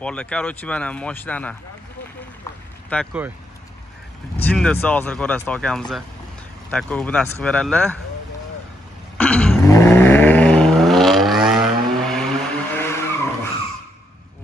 bolalar короче mana mashinani такой. Jinnisi hozir ko'rasiz akamizni такой bu narsa qilib beradilar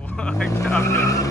Voy,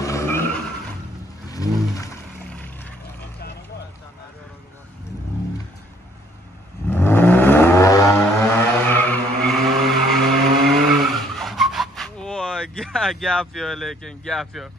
gap yo'q lekin gap yo'q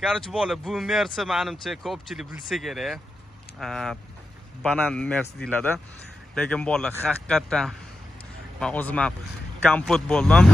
короче bola bu mersi manimcha ko'pchilik bilsa kerak banan mersi deyiladi. Lekin bolalar haqiqatdan man o'zim ham kompot bo'ldim.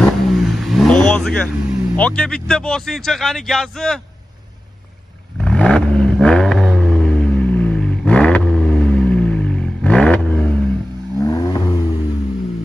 Ovoziga aka bitta bosingchi qani gazi?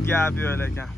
Gap yo'q lekin.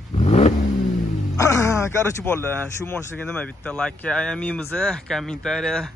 короче bolalar shu moshinaga nima bitta like ayamiymiz kommentariya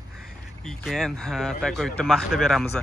keyin такой bitta maqtab beramiz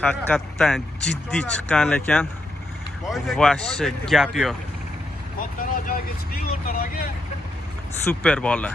haqiqatdan jiddiy chiqqan lekin вообще gap yo'q kattaroq joyga chiqing o'rtaroqga super bolalar